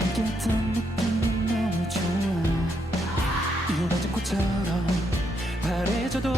함께했던 느낌이 너무 좋아. 이어진 꽃처럼 바래져도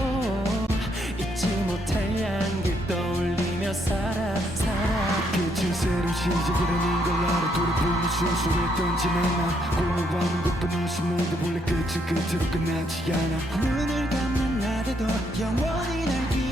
잊지 못할 향기 떠올리며 살아 살아. 그 끝은 새로 시작이라는 걸 알아 돌아보니 순수했던 지내나 골로밤은 고픈 웃음에도 원래 끝은 끝으로 끝나지 않아. 눈을 감는 날에도 영원히 날 기억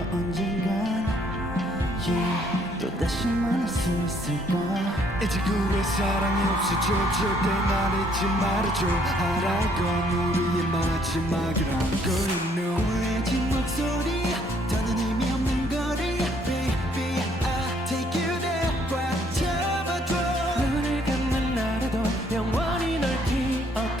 지구에 사랑이 없어져 절대 날 잊지 말아줘. 알아 건 우리의 마지막이란 걸 know. 울진 목소리 더는 의미 없는 거리. Baby I take you there. 꽉 잡아줘. 눈을 감는 날에도 영원히 널 기억